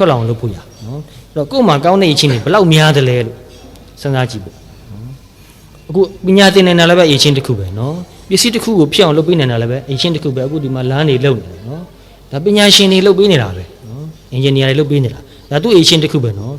ထွက်လာအောင်လုပ်ဖို့ရနော်အဲ့တော့ကို့မှာကောင်းတဲ့အချင်းတွေဘလောက်များတယ်လဲလို့စဉ်းစားကြည့်ပေါ့အခုပညာသင်နေတာလည်းပဲအချင်းတစ်ခုပဲနော်ပစ္စည်းတစ်ခုကိုဖြစ်အောင်လုပ်ပေးနေတာလည်းပဲအချင်းတစ်ခုပဲအခုဒီမှာလမ်းတွေလုပ်နေတယ်နော်ဒါပညာရှင်တွေလုပ်ပေးနေတာပဲနော်အင်ဂျင်နီယာတွေလုပ်ပေးနေတာဒါသူ့အချင်းတစ်ခုပဲနော်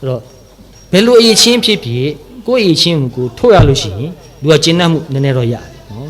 အဲ့တော့ဘယ်လိုအချင်းဖြစ်ဖြစ်ကိုယ့်အချင်းကိုထုတ်ရလို့ရှိရင်လူကကျဉ်းနှံ့မှုနည်းနည်းတော့ရတယ်နော်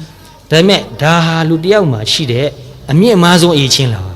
ဒါပေမဲ့ဒါဟာလူတယောက်မှာရှိတဲ့အမြင့်အမားဆုံးအချင်းလား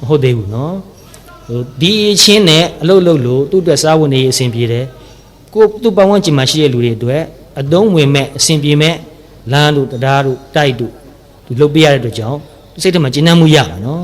မဟုတ်သေးဘူးနော် ဟိုဒီအချင်းနဲ့အလုပ်လုပ်လို့သူ့အတွက်စားဝတ်နေရေးအဆင်ပြေတယ်ကိုသူ့ပတ်ဝန်းကျင်မှာရှိတဲ့လူတွေအတွက်အတုံးဝင်မဲ့အဆင်ပြေမဲ့လမ်းတို့တရားတို့တိုက်တို့သူလုပ်ပြရတဲ့အတွက်ကြောင့်သူစိတ်ထဲမှာကျဉ်းနှံ့မှုရပါနော်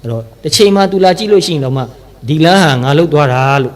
အဲ့တော့တစ်ချိန်မှာသူလာကြည့်လို့ရှိရင်တော့မှဒီလမ်းဟာငါလုတ်သွားတာလို့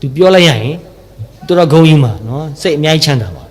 သူပြောလိုက်ရရင်တော်တော်ဂုံယူမှာနော်စိတ်အများကြီးချမ်းသာပါ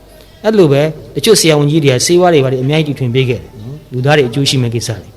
အဲ့လိုပဲတချို့ဆရာဝန်ကြီးတွေကစေဝါတွေပါတယ်အများကြီးတီထွင်ပေးခဲ့တယ်နော်လူသားတွေအကျိုးရှိမဲ့ကိစ္စတွေ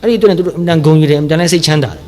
အဲ့ဒီအတွက်လည်းသူတို့အမှန်ဂုံယူတယ်အမှန်တန်လည်းစိတ်ချမ်းသာတယ်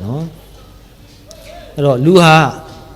အဲ့တော့လူဟာ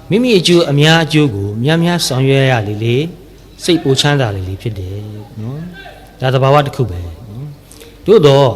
မိမိအကျိုးအများအကျိုးကိုများများဆောင်ရွက်ရလေလေစိတ်ပူချမ်းသာလေလေဖြစ်တယ်နော်ဒါသဘာဝတစ်ခုပဲနော်သို့တော့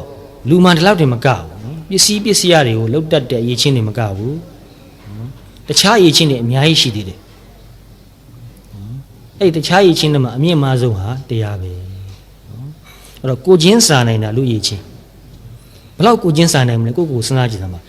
လူမှန်တလောက်တင်မကဘူးနော်ပစ္စည်းပစ္စည်းရတွေကိုလှုပ်တတ်တဲ့အရေးချင်းတွေမကဘူးနော်တခြားအရေးချင်းတွေအများကြီးရှိသေးတယ်နော်အဲ့ဒီတခြားအရေးချင်းတွေမှာအမြင့်မားဆုံးဟာတရားပဲနော်အဲ့တော့ကိုချင်းစာနိုင်တာလူအရေးချင်းဘယ်လောက်ကိုချင်းစာနိုင်မလဲကိုယ့်ကိုယ်စဉ်းစားကြည့်သမှာ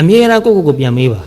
အမြဲတမ်းကိုယ့်ကိုယ်ကိုပြန်မေးပါ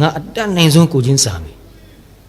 ငါအတက်နိုင်ဆုံးကိုချင်းစာမယ်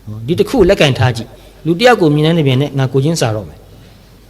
နော်ဒီတစ်ခုလက်ကင်ထားကြည့်လူတစ်ယောက်ကိုမြင်တဲ့နေပြင်နဲ့ငါကိုချင်းစာတော့မယ်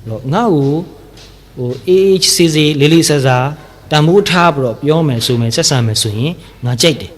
တော့ငါ့ကိုဟိုအေးအေးဆေးဆေးလေးလေးဆဆာတန်မိုးထားပြီးတော့ပြောမယ်ဆိုမယ်ဆက်ဆံမယ်ဆိုရင်ငါကြိုက်တယ်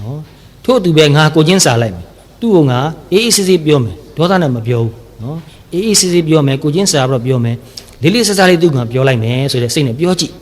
နော်ထို့အတူပဲငါကိုချင်းစာလိုက်မယ်သူ့ကိုငါအေးအေးဆေးဆေးပြောမယ်ဒေါသနဲ့မပြောဘူးနော်အေးအေးဆေးဆေးပြောမယ်ကိုချင်းစာပြီးတော့ပြောမယ်လေးလေးဆဆာလေးသူ့ကပြောလိုက်မယ်ဆိုတဲ့စိတ်နဲ့ပြောကြည့်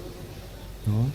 နော်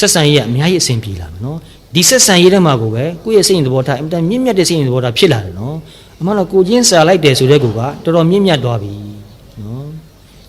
ဆက်ဆံရေးကအများကြီးအဆင်ပြေလာမယ်နော် ဒီဆက်ဆံရေးထဲမှာကိုပဲကိုယ့်ရဲ့စိတ်ရင်သဘောထားအင်မတန်မြင့်မြတ်တဲ့စိတ်ရင်သဘောထားဖြစ်လာတယ်နော်အမှန်တော့ကိုချင်းစာလိုက်တယ်ဆိုတဲ့ကူကတော်တော်မြင့်မြတ်သွားပြီနော်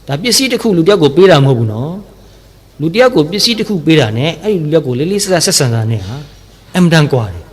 ဒါပစ္စည်းတစ်ခုလူတစ်ယောက်ကိုပေးတာမဟုတ်ဘူးနော်လူတစ်ယောက်ကိုပစ္စည်းတစ်ခုပေးတာ ਨੇ အဲ့ဒီလူတစ်ယောက်ကိုလေးလေးဆဆဆက်ဆံတာ ਨੇ ဟာအင်မတန်กว่าတယ်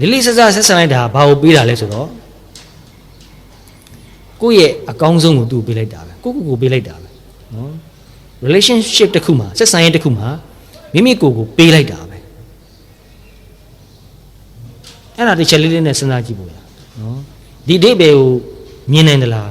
လေးလေးဆဆဆက်ဆံလိုက်တာဘာကိုပေးတာလဲဆိုတော့ကိုယ့်ရဲ့အကောင်းဆုံးကိုသူ့ကိုပေးလိုက်တာပဲကိုယ့်ကိုယ်ကိုပေးလိုက်တာပဲနော် relationship တစ်ခုမှာဆက်ဆံရေးတစ်ခုမှာ မိမိကိုယ်ကိုပေးလိုက်တာ အဲ့ဒါတစ်ချက်လေးလေးနဲ့စဉ်းစားကြည့်ဖို့ရနော်ဒီဒိဗေကိုမြင်နိုင်သလား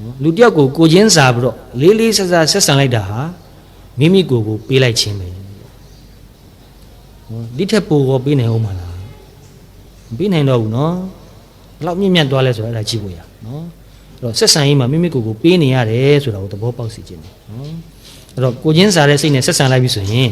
နော်လူတစ်ယောက်ကိုကိုချင်းစာပြီးတော့လေးလေးဆဆဆက်ဆံလိုက်တာဟာမိမိကိုယ်ကိုပေးလိုက်ခြင်းပဲနော်ဒီထက်ပိုကောပေးနိုင်အောင်မလားမပေးနိုင်တော့ဘူးနော်ဘယ်လောက်မြင့်မြတ်သွားလဲဆိုတော့အဲ့ဒါကြည့်ဖို့ရနော်အဲ့တော့ဆက်ဆံရေးမှာမိမိကိုယ်ကိုပေးနေရတယ်ဆိုတာကိုသဘောပေါက်စီခြင်းတယ်နော်အဲ့တော့ကိုချင်းစားတဲ့စိတ်နဲ့ဆက်ဆံလိုက်ပြီဆိုရင်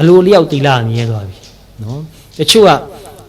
အလိုလျောက်တီလာမြဲသွားပြီနော်တချို့က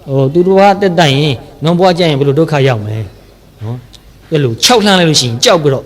ဟိုသူတို့ကတက်တိုင်ရင်နွန်ဘွားကြရင်ဘယ်လိုဒုက္ခရောက်မလဲနော်အဲ့လို၆လှမ်းလိုက်လို့ရှိရင်ကြောက်ပြီးတော့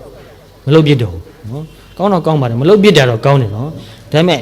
မလုတ်ပြစ်တော့နော်ကောင်းတော့ကောင်းပါတယ်မလုတ်ပြစ်တာတော့ကောင်းတယ်နော်ဒါပေမဲ့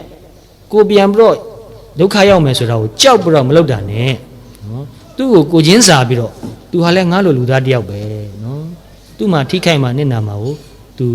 ကိုပြန်ပြီးတော့ဒုက္ခရောက်မယ်ဆိုတာကိုကြောက်ပြီးတော့မလုတ်တာ ਨੇ နော်သူ့ကိုကိုချင်းစာပြီးတော့သူဟာလဲငါ့လိုလူသားတယောက်ပဲနော်သူ့မှာထိခိုက်မှာနစ်နာမှာကိုသူ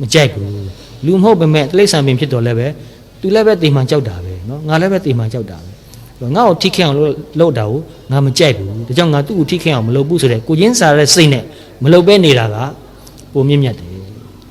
မကြိုက်ဘူးလူမဟုတ်ပေမဲ့တိရစ္ဆာန်ပင်ဖြစ်တော်လဲပဲသူလည်းပဲတေမှန်ကြောက်တာပဲနော်ငါလည်းပဲတေမှန်ကြောက်တာပဲ ငါ့ကိုထိခိုက်အောင်လို့လုပ်တာကိုငါမကြိုက်ဘူးဒါကြောင့်ငါသူ့ကိုထိခိုက်အောင်မလုပ်ဘူးဆိုတဲ့ကိုချင်းစားတဲ့စိတ်နဲ့မလုပ်ပဲနေတာကပုံမြင့်မြတ်တယ်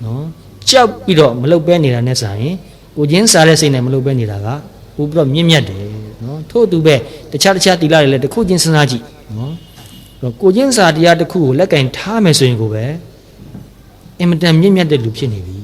နော်ကြောက်ပြီးတော့မလုပ်ပဲနေတာနဲ့ဆိုင်ရင်ကိုချင်းစားတဲ့စိတ်နဲ့မလုပ်ပဲနေတာကပိုပြီးတော့မြင့်မြတ်တယ်နော်ထို့သူပဲတခြားတခြားတီလာတွေလည်းတစ်ခုချင်းစဉ်းစားကြည့်နော်တော့ကိုချင်းစာတရားတစ်ခုကိုလက်ကင်ထားမယ်ဆိုရင်ကိုပဲအင်မတန်မြင့်မြတ်တဲ့လူဖြစ်နေပြီ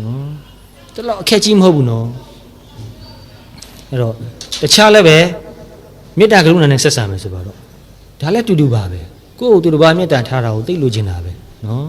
နော်တလောက်အခက်ကြီးမဟုတ်ဘူးနော်အဲ့တော့ တခြားလည်းပဲမေတ္တာကရုဏာနဲ့ဆက်ဆံမယ်ဆိုပါတော့ဒါလည်းတူတူပါပဲကိုယ့်ကိုယ်သူတစ်ပါးမေတ္တာထားတာကိုသိလို့ချင်တာပဲနော်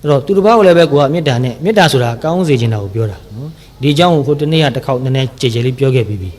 အဲ့တော့သူတစ်ပါးကိုလည်းပဲကိုကမေတ္တာနဲ့မေတ္တာဆိုတာကောင်းစေချင်တာကိုပြောတာနော်ဒီအကြောင်းကိုဟိုတနေ့ကတစ်ခေါက်နည်းနည်းကြည်ကြည်လေးပြောခဲ့ပြီးပြီ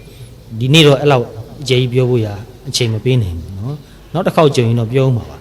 ဒီနေ့တော့အဲ့လောက်အကြည်ကြီးပြောဖို့ရအချိန်မပေးနိုင်ဘူးနော်နောက်တစ်ခေါက်ကြုံရင်တော့ပြောဦးမှာပါ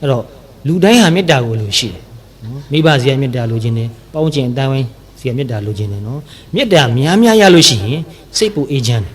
အဲ့တော့လူတိုင်းဟာမေတ္တာကိုလိုရှိတယ်နော်မိဘစီကမေတ္တာလိုချင်တယ်ပေါင်းကျင်အတိုင်းဝိုင်းစီကမေတ္တာလိုချင်တယ်နော်မေတ္တာများများရလို့ရှိရင်စိတ်ပူအေးချမ်းတယ်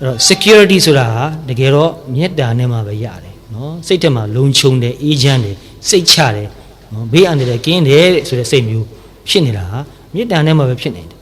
အဲ့တော့ security ဆိုတာဟာတကယ်တော့မြတ်တာနဲ့မှပဲရတယ်နော်စိတ်ထဲမှာလုံခြုံတယ်အေးချမ်းတယ်စိတ်ချတယ်နော်ဘေးအန္တရာယ်ကင်းတယ်ဆိုတဲ့စိတ်မျိုးဖြစ်နေတာဟာမြတ်တာနဲ့မှပဲဖြစ်နေတယ်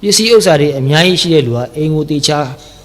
ပစ္စည်းဥစ္စာတွေအများကြီးရှိတဲ့လူကအိမ်ကိုတေချာ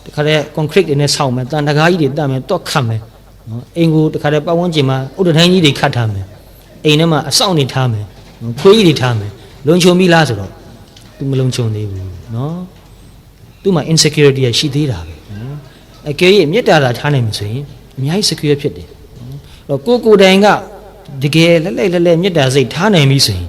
တခါတည်း concrete တွေနဲ့ဆောက်မယ်တန်တကားကြီးတွေတတ်မယ်တော့ခတ်မယ်နော်အိမ်ကိုတခါတည်းပတ်ဝန်းကျင်မှာဥဒထိုင်းကြီးတွေခတ်ထားမယ်အိမ်ထဲမှာအဆောက်နေထားမယ်ခွေးကြီးတွေထားမယ်လုံခြုံပြီလားဆိုတော့ तू မလုံခြုံသေးဘူးနော်သူ့မှာ insecurity ရှိသေးတာပဲ အကယ်၍မေတ္တာသာထားနိုင်မှာဆိုရင်အများကြီး secure ဖြစ်တယ်နော်အဲ့တော့ကိုယ်ကိုယ်တိုင်ကတကယ်လက်လက်လက်လက်မေတ္တာစိတ်ထားနိုင်ပြီဆိုရင်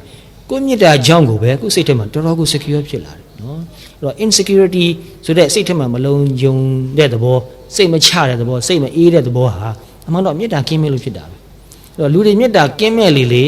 ကိုယ်မေတ္တာကြောင့်ကိုပဲကိုယ်စိတ်ထဲမှာတော်တော်ကို secure ဖြစ်လာတယ်နော်အဲ့တော့ insecurity ဆိုတဲ့စိတ်ထဲမှာမလုံခြုံတဲ့သဘောစိတ်မချတဲ့သဘောစိတ်မအေးတဲ့သဘောဟာအမှန်တော့မေတ္တာကင်းမဲ့လို့ဖြစ်တာပဲအဲ့တော့လူတွေမေတ္တာကင်းမဲ့လေလေ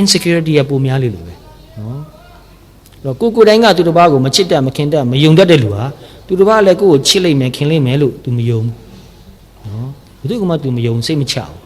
insecurity ကပိုများလေလေပဲနော်အဲ့တော့ကိုကိုယ်တိုင်းကသူတစ်ပါးကိုမချစ်တတ်မခင်တတ်မယုံတတ်တဲ့လူဟာ သူတစ်ပါးလည်းကိုယ့်ကိုချစ်လိုက်မယ်ခင်လိုက်မယ်လို့ तू မယုံဘူးနော်ဘယ်သူကမှ तू မယုံစိတ်မချဘူး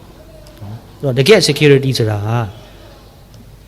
နော်အဲ့တော့တကယ် security ဆိုတာဟာ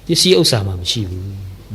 ပစ္စည်းဥစ္စာမှာမရှိဘူး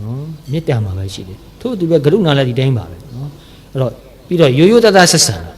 နော်မေတ္တာမှာပဲရှိတယ်ထို့အတူပဲကရုဏာလည်းဒီတိုင်းပါပဲနော်အဲ့တော့ပြီးတော့ရိုးရိုးသားသားဆက်ဆံတာ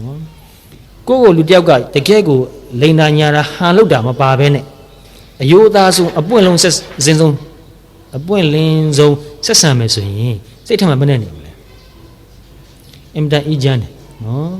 နော်ကိုယ့်ကိုလူတစ်ယောက်ကတကယ်ကိုလိန်တာညာတာဟန်လောက်တာမပါဘဲနဲ့အယိုးအသားဆုံးအပွင့်လုံးဆက်စင်ဆုံးအပွင့်လင်းဆုံးဆက်ဆံမယ်ဆိုရင်စိတ်ထမှာမနဲ့နေဘူးလေ အင်မတန်အေးချမ်းတယ်နော်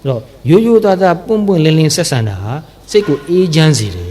အဲ့တော့ရိုးရိုးသားသားပွင့်ပွင့်လင်းလင်းဆက်ဆံတာဟာစိတ်ကိုအေးချမ်းစေတယ်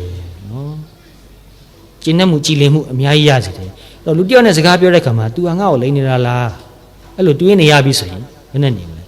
နော်ကျင့်တတ်မှုကြည်လင်မှုအများကြီးရစေတယ်အဲ့တော့လူတစ်ယောက်နဲ့စကားပြောတဲ့ခါမှာ तू ဟာငါ့ကိုလိမ့်နေတာလားအဲ့လိုတွေးနေရပြီဆိုရင်မနဲ့နေဘူးလေ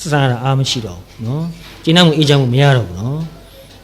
ဆက်ဆံတာအားမရှိတော့ဘူးနော်ကျင့်တတ်မှုအေးချမ်းမှုမရတော့ဘူးနော်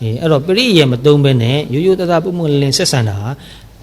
အေးအဲ့တော့ပရိယေမသုံးဘဲနဲ့ရိုးရိုးသားသားပွင့်ပွင့်လင်းလင်းဆက်ဆံတာဟာ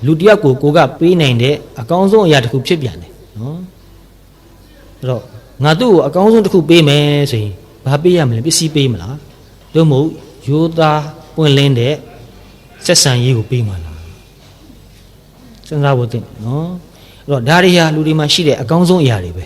လူတစ်ယောက်ကိုကိုကပေးနိုင်တဲ့အကောင်းဆုံးအရာတစ်ခုဖြစ်ပြန်တယ်နော်အဲ့တော့ ငါသူ့ကိုအကောင်းဆုံးတစ်ခုပေးမယ်ဆိုရင်ဘာပေးရမလဲပစ္စည်းပေးမလားတို့မဟုတ်ယောသားပွင့်လင်းတဲ့ဆက်ဆံရေးကိုပေးမှာလားစဉ်းစားဖို့တင်နော်အဲ့တော့ဒါတွေဟာလူတွေမှာရှိတဲ့အကောင်းဆုံးအရာတွေပဲ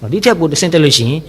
နော်ဒီထက်ပိုတဆင့်တက်လို့ရှိရင်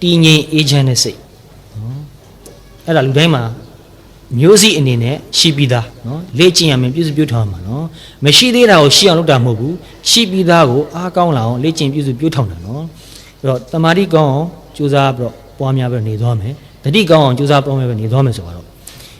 တည်ငြိမ်အေးချမ်းတဲ့စိတ်နော်အဲ့ဒါလူတိုင်းမှာမျိုးစိအနေနဲ့ရှိပြီးသားနော်လေ့ကျင့်ရမယ်ပြုစုပြုထောင်ရမှာနော်မရှိသေးတာကိုရှိအောင်လုပ်တာမဟုတ်ဘူးရှိပြီးသားကိုအားကောင်းလာအောင်လေ့ကျင့်ပြုစုပြုထောင်တာနော် ဆိုတော့တမာတိကောင်းအောင်ကြိုးစားပြီးတော့ပွားများပြီးနေသွားမယ်တတိကောင်းအောင်ကြိုးစားပွားများပြီးနေသွားမယ်ဆိုတော့အဲ့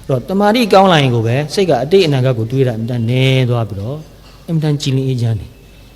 တော့တမာတိကောင်းလာရင်ကိုပဲစိတ်ကအတိတ်အနာဂတ်ကိုတွေးတာအင်တန်နေသွားပြီးတော့အင်တန်ကြည်လင်အေးချမ်းနေ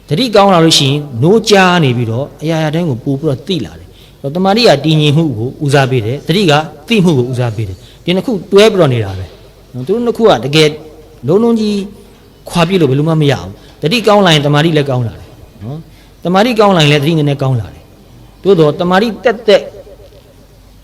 တတိကောင်းလာလို့ရှိရင်နိုးကြားနေပြီးတော့အရာရာတိုင်းကိုပို့ပြီးတော့သိလာတယ်အဲ့တော့တမာတိကတည်ငြိမ်မှုကိုဦးစားပေးတယ်တတိကသိမှုကိုဦးစားပေးတယ်ဒီနှစ်ခုတွဲပြီးတော့နေတာပဲနော်သူတို့နှစ်ခုကတကယ်လုံးလုံးကြီးခွာပြလို့ဘယ်လိုမှမရဘူးတတိကောင်းလာရင်တမာတိလည်းကောင်းလာတယ်နော်တမာတိကောင်းလာရင်လည်းတတိနည်းနည်းကောင်းလာတယ် သို့တော့တမာတိတက်တက်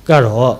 ကတော့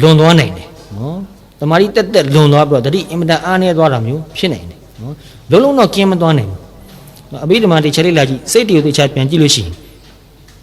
လွန်သွားနိုင်တယ်နော်တမာတိတက်တက်လွန်သွားပြီးတော့တတိအင်မတန်အားနည်းသွားတာမျိုးဖြစ်နိုင်တယ်နော်လုံးလုံးတော့ကင်းမသွားနိုင်ဘူးနော်အဘိဓမ္မာတေချာလေးလာကြည့်စိတ်တည်တေချာပြန်ကြည့်လို့ရှိရင်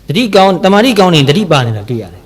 တတိကောင်းတမာတိကောင်းနေတတိပါနေတာတွေ့ရတယ်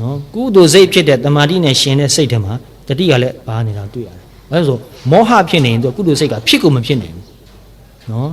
နော်ကုသိုလ်စိတ်ဖြစ်တဲ့တမာတိနဲ့ရှင်တဲ့စိတ်ထဲမှာတတိကလည်းပါနေတာတွေ့ရတယ်အဲဒါဆိုမောဟဖြစ်နေရင်သူကုသိုလ်စိတ်ကဖြစ်ကိုမဖြစ်နိုင်ဘူးနော်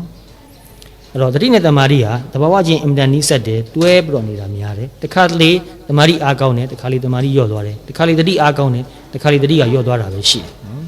အဲ့တော့တတိနဲ့တမာတိဟာတဘာဝချင်းအင်မတန်နီးစက်တယ်တွဲပြီးတော့နေတာများတယ်တခါတလေတမာတိအားကောင်းတယ်တခါလေတမာတိညော့သွားတယ်တခါလေတတိအားကောင်းတယ်တခါလေတတိကညော့သွားတာပဲရှိတယ်နော်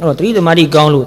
အဲ့တော့တတိတမာတိကောင်းလို့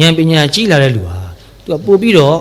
ဉာဏ်ပညာကြီးလာတဲ့လူဟာသူကပို့ပြီးတော့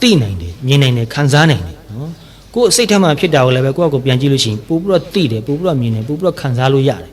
သိနိုင်တယ်မြင်နိုင်တယ်ခံစားနိုင်တယ်နော်ကိုယ်စိတ်ထဲမှာဖြစ်တာကိုလည်းပဲကိုယ့်အကိုပြန်ကြည့်လို့ရှိရင်ပို့ပြီးတော့သိတယ်ပို့ပြီးတော့မြင်တယ်ပို့ပြီးတော့ခံစားလို့ရတယ်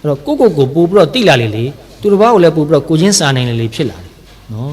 အဲ့တော့ကိုယ့်ကိုယ်ကိုပို့ပြီးတော့သိလာလေလေသူတစ်ပါးကိုလည်းပို့ပြီးတော့ကိုချင်းစာနိုင်လေလေဖြစ်လာတယ်နော်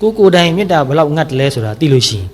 ကိုယ်ကိုယ်တိုင်မေတ္တာဘယ်လောက်ငတ်တယ်လဲဆိုတာသိလို့ရှိရင်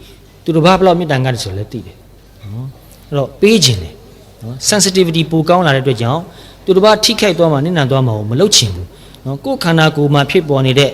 သူတစ်ပါးဘယ်လောက်မေတ္တာငတ်တယ်ဆိုလည်းသိတယ်နော်အဲ့တော့ပေးခြင်းတယ်နော် sensitivity ပိုကောင်းလာတဲ့အတွက်ကြောင့်သူတစ်ပါးထိခိုက်သွားမှနစ်နာသွားမှမလုပ်ချင်ဘူးနော်ကိုယ်ခန္ဓာကိုယ်မှာဖြစ်ပေါ်နေတဲ့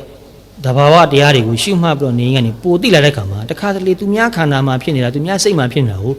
တဘာဝတရားတွေကိုရှုမှတ်ပြီးတော့နေရင်ကနေပိုသိလာတဲ့ခါမှာတခါတလေသူများခန္ဓာမှာဖြစ်နေတာသူများစိတ်မှာဖြစ်နေတာကို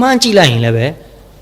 မှန်းကြည့်လိုက်ရင်လည်းပဲ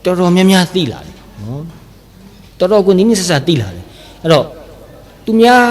တော်တော်များများသိလာတယ်နော်တော်တော်ကိုနိမ့်နိမ့်ဆက်ဆက်သိလာတယ်အဲ့တော့သူများ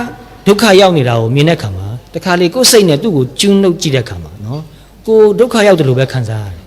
ဒုက္ခရောက်နေတာကိုမြင်တဲ့ခါမှာ တခါလေကိုယ်စိတ်နဲ့သူ့ကိုကျူးနှုတ်ကြည့်တဲ့ခါမှာနော်ကိုဒုက္ခရောက်တယ်လို့ပဲခံစားရတယ်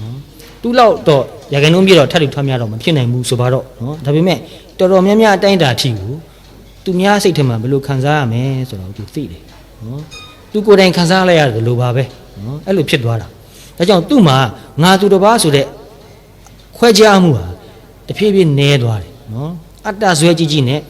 နော်သူ့လောက်တော့ရခိုင်နှုန်းပြတော့ထပ်ထထွားများတော့မဖြစ်နိုင်ဘူးဆိုပါတော့နော်ဒါပေမဲ့တော်တော်များများအတိုင်းအတာထိကိုသူများစိတ်ထဲမှာဘယ်လိုခံစားရမလဲဆိုတော့သူသိတယ်နော်သူကိုယ်တိုင်ခံစားလိုက်ရတယ်လို့ပါပဲနော်အဲ့လိုဖြစ်သွားတာဒါကြောင့်သူ့မှာငါသူတစ်ပါးဆိုတဲ့ခွဲခြားမှုဟာတဖြည်းဖြည်းနည်းသွားတယ်နော်အတ္တဇွဲကြီးကြီးနဲ့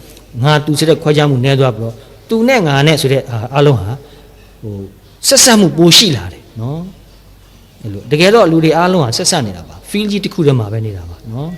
ငါသူဆိုတဲ့ခွဲခြားမှုနည်းသွားပြီးတော့ သူနဲ့ငါနဲ့ဆိုတဲ့အာအလုံးဟာဟိုဆက်ဆက်မှုပိုရှိလာတယ်နော်အဲ့လိုတကယ်တော့လူတွေအားလုံးဟာဆက်ဆက်နေတာပါ feel ကြီးတစ်ခုတည်းမှာပဲနေတာပါနော်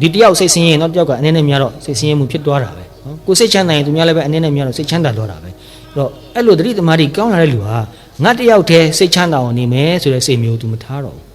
ဒီတယောက်စိတ်ဆင်းရဲတော့တယောက်ကအနေနဲ့များတော့စိတ်ဆင်းရဲမှုဖြစ်သွားတာပဲနော်ကိုယ်စိတ်ချမ်းသာရင်သူများလည်းပဲအနေနဲ့များတော့စိတ်ချမ်းသာသွားတာပဲအဲ့တော့အဲ့လိုတတိသမารီကောင်းလာတဲ့လူဟာငါတယောက်တည်းစိတ်ချမ်းသာအောင်နေမယ်ဆိုတဲ့စိတ်မျိုးသူမထားတော့ဘူး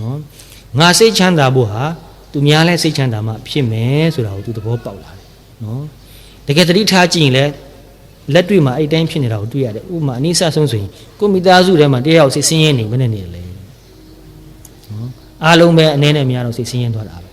နော်ငါစိတ်ချမ်းသာဖို့ဟာသူများလည်းစိတ်ချမ်းသာမှဖြစ်မယ်ဆိုတာကိုသူသဘောပေါက်လာတယ်နော်တကယ်တတိထားကြည့်ရင်လည်း လက်တွေ့မှာအဲ့တိုင်းဖြစ်နေတာကိုတွေ့ရတယ်ဥပမာအနည်းဆက်ဆုံးဆိုရင်ကိုမိသားစုထဲမှာတယောက်စိတ်ဆင်းရဲနေမနေနေလေနော်အားလုံးပဲအနေနဲ့များတော့စိတ်ဆင်းရဲသွားတာပဲ